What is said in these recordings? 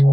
In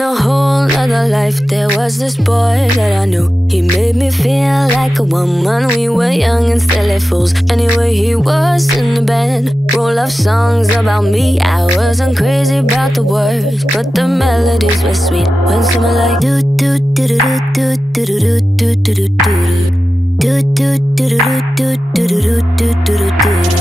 a whole other life, there was this boy that I knew. He made me feel like a woman. We were young and silly fools. Anyway, he was in the band. Roll of songs about me. I wasn't crazy about the words, but the melodies were sweet. When someone like do do do do do do do do do do do do. Do do do do do do do do do do do.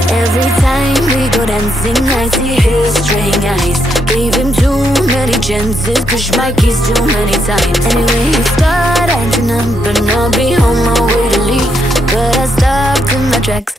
Every time we go dancing, I see his straying eyes. Gave him too many chances, push my keys too many times. Anyway, he started acting up, but I'll be on my way to leave. But I stopped in my tracks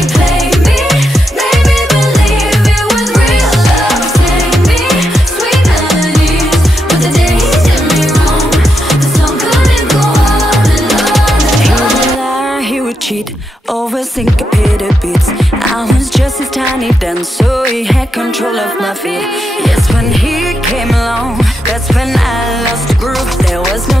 over syncopated beats. I was just his tiny dance, so he had control of my feet. Yes, when he came along, that's when I lost the groove. There was no